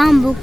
Pan Bóg.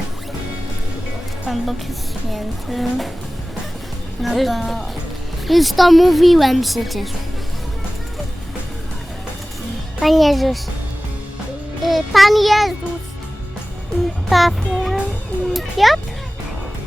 Pan Bóg jest święty. No to... Już to mówiłem przecież. Pan Jezus. Pan Jezus. Pan Piotr.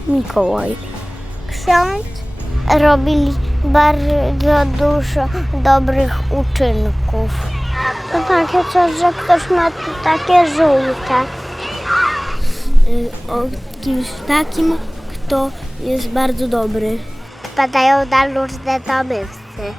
Mikołaj. Ksiądz robili bardzo dużo dobrych uczynków. To takie coś, że ktoś ma tu takie żółte. O kimś takim, kto jest bardzo dobry. Wpadają na różne domysły.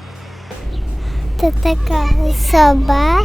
To taka osoba,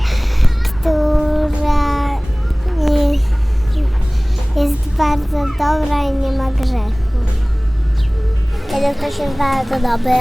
która y, jest bardzo dobra i nie ma grzechu. Kiedy ktoś jest bardzo dobry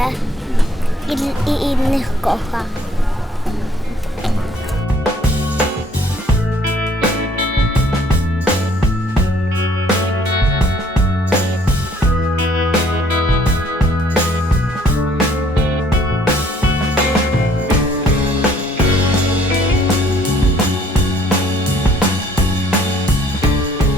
i, i innych kocha.